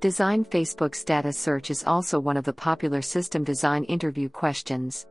Design Facebook status search is also one of the popular system design interview questions.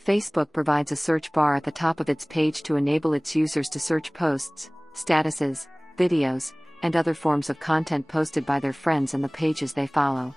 Facebook provides a search bar at the top of its page to enable its users to search posts, statuses, videos, and other forms of content posted by their friends and the pages they follow.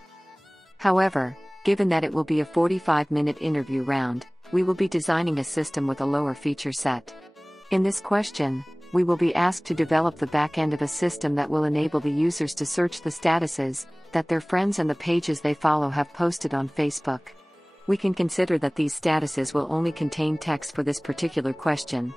However, given that it will be a 45 minute interview round, we will be designing a system with a lower feature set. In this question, we will be asked to develop the back end of a system that will enable the users to search the statuses that their friends and the pages they follow have posted on Facebook. We can consider that these statuses will only contain text for this particular question.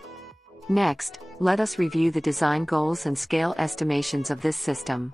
Next, let us review the design goals and scale estimations of this system.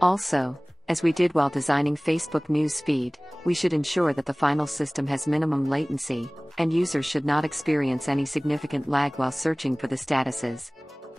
Also, as we did while designing Facebook News Feed, we should ensure that the final system has minimum latency, and users should not experience any significant lag while searching for the statuses.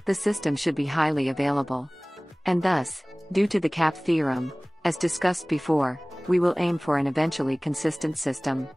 The system should be highly available. And thus, due to the CAP theorem, as discussed before, we will aim for an eventually consistent system.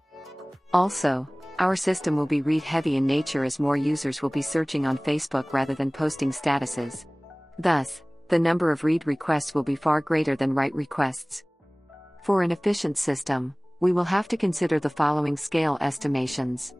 Also, our system will be read heavy in nature as more users will be searching on Facebook rather than posting statuses. Thus, the number of read requests will be far greater than write requests. For an efficient system, we will have to consider the following scale estimations.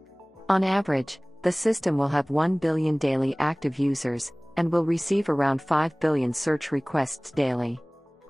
On average, the system will have 1 billion daily active users, and will receive around 5 billion search requests daily.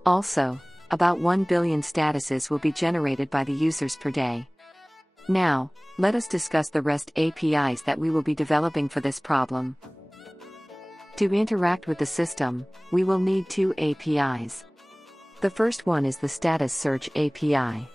Also, about 1 billion statuses will be generated by the users per day. Now, let us discuss the REST APIs that we will be developing for this problem. To interact with the system, we will need two APIs. The first one is the Status Search API.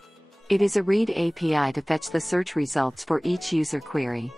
It is a read API to fetch the search results for each user query.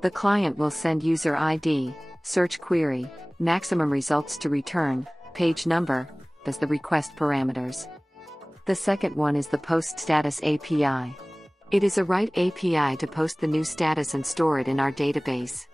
The client will send user ID, search query, maximum results to return, page number, as the request parameters. The second one is the Post Status API. It is a write API to post the new status and store it in our database.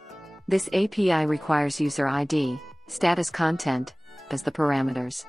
This API requires user ID, status content, as the parameters.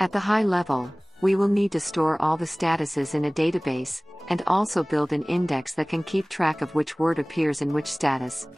At the high level, we will need to store all the statuses in a database, and also build an index that can keep track of which word appears in which status.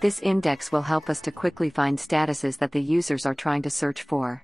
This index will help us to quickly find statuses that the users are trying to search for.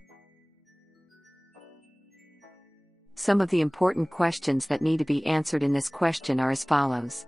Some of the important questions that need to be answered in this question are as follows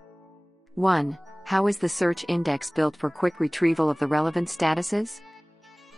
1. How is the search index built for quick retrieval of the relevant statuses?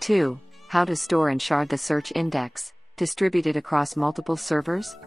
2. How to store and shard the search index, distributed across multiple servers?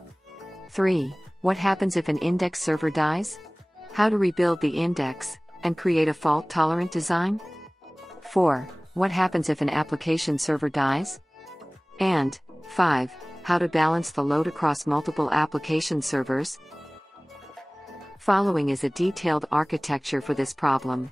3. What happens if an index server dies? How to rebuild the index, and create a fault tolerant design? 4. What happens if an application server dies? And 5. How to balance the load across multiple application servers, Following is a detailed architecture for this problem.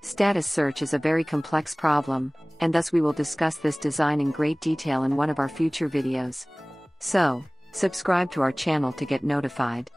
Status search is a very complex problem, and thus we will discuss this design in great detail in one of our future videos. So, subscribe to our channel to get notified.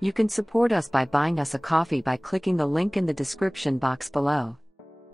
You can support us by buying us a coffee by clicking the link in the description box below.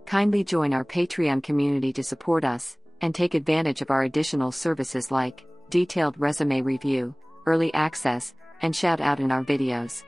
Kindly join our Patreon community to support us and take advantage of our additional services like detailed resume review, early access, and shout out in our videos.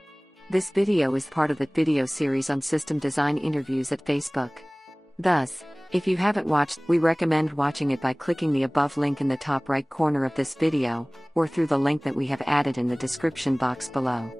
This video is part of the video series on system design interviews at Facebook. Thus, if you haven't watched, we recommend watching it by clicking the above link in the top right corner of this video, or through the link that we have added in the description box below.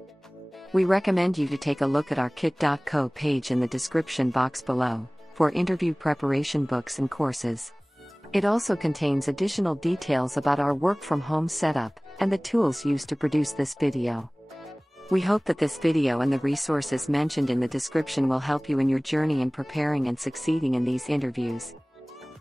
We recommend you to take a look at our kit.co page in the description box below, for interview preparation books and courses. It also contains additional details about our work from home setup and the tools used to produce this video. We hope that this video and the resources mentioned in the description will help you in your journey in preparing and succeeding in these interviews.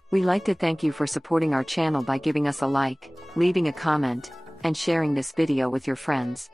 We like to thank you for supporting our channel by giving us a like, leaving a comment, and sharing this video with your friends.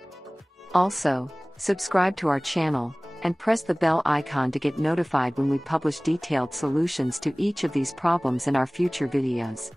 Also, subscribe to our channel and press the bell icon to get notified when we publish detailed solutions to each of these problems in our future videos.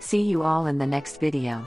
See you all in the next video.